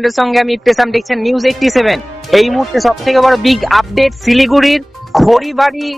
আপনাদের সঙ্গে আমি ইফতেসাম দেখছেন নিউজ এইটটি সেভেন এই মুহূর্তে সব থেকে বড় বিগ আপডেট শিলিগুড়ির খড়িবাড়ি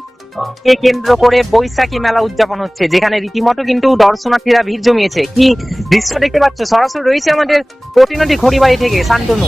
কে কেন্দ্র করে বৈশাখী মেলা উদযাপন হচ্ছে, যেখানে রীতিমতো কিন্তু দর্শনার্থীরা ভিড় জমিয়েছে। কি দৃশ্য দেখতে পাচ্ছ? সরাসরি রয়েছে আমাদের প্রতিনিধি খড়িবাড়ি থেকে, শান্তনু।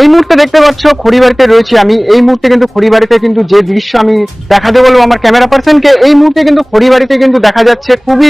এই মুহূর্তে দেখতে পাচ্ছ, খড়িবাড়িতে রয়েছি আমি। এই মুহূর্তে কিন্তু খড়িবাড়িতে কিন্তু যে দৃশ্য আমি দেখাতে বলব আমার ক্যামেরা পার্সনকে, এই মুহূর্তে কিন্তু খড়িবাড়িতে কিন্তু দেখা যাচ্ছে খুবই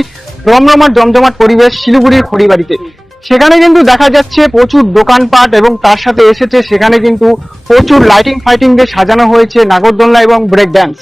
রমরমাট, জমজমাট পরিবেশ শিলিগুড়ির খড়িবাড়িতে। সেখানে কিন্তু দেখা যাচ্ছে প্রচুর দোকানপাট এবং তার সাথে এসেছে সেখানে কিন্তু প্রচুর লাইটিং ফাইটিং দিয়ে সাজানো হয়েছে নাগরদোলনা এবং ব্রেক ড্যান্স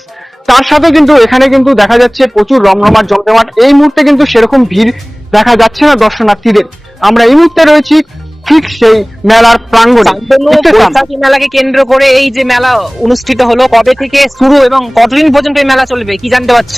তার সাথে কিন্তু এখানে কিন্তু দেখা যাচ্ছে প্রচুর রমরমাট জমজমাট। এই মুহূর্তে কিন্তু সেরকম ভিড় দেখা যাচ্ছে না দর্শনার্থীদের। আমরা এই মুহূর্তে রয়েছি ঠিক সেই মেলার প্রাঙ্গণে। বৈশাখী মেলাকে কেন্দ্র করে এই যে মেলা অনুষ্ঠিত হলো কবে থেকে শুরু এবং কতদিন পর্যন্ত এই মেলা চলবে কি জানতে পারছ?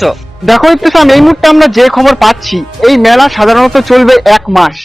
দেখো ইত্তেসাম এই মুহূর্তে আমরা যে খবর পাচ্ছি এই মেলা সাধারণত চলবে এক মাস।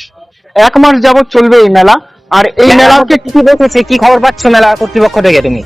এক মাস যাবত চলবে এই মেলা। আর এই মেলাকে কি দেখেছে কি খবর পাচ্ছ মেলা কর্তৃপক্ষ থেকে তুমি?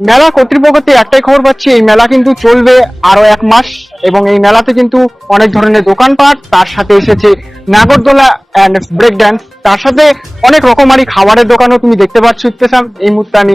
মেলা কর্তৃপক্ষতে একটাই খবর পাচ্ছি এই মেলা কিন্তু চলবে আরও এক মাস এবং এই মেলাতে কিন্তু অনেক ধরনের দোকানপাট তার সাথে এসেছে নাগরদোলা অ্যান্ড ব্রেক ড্যান্স তার সাথে অনেক রকমারি খাবারের দোকানও তুমি দেখতে পাচ্ছ ইত্তেসাম এই মুহূর্তে আমি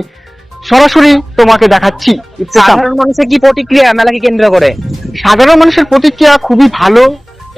সরাসরি তোমাকে দেখাচ্ছি সাধারণ মানুষের কি প্রতিক্রিয়া মেলাকে কেন্দ্র করে? সাধারণ মানুষের প্রতিক্রিয়া খুবই ভালো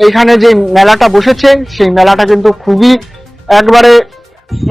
এইখানে যে মেলাটা বসেছে, সেই মেলাটা কিন্তু খুবই একবারে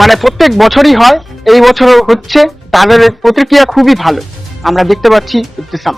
মানে প্রত্যেক বছরই হয়, এই বছর হচ্ছে, তাদের প্রতিক্রিয়া খুবই ভালো। আমরা দেখতে পাচ্ছি ইবতিসাম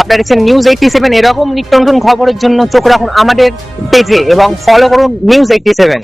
আপনারা দেখছেন নিউজ এইটি সেভেন এরকম নিত্য নতুন খবরের জন্য চোখ রাখুন আমাদের পেজে এবং ফলো করুন নিউজ এইটি সেভেন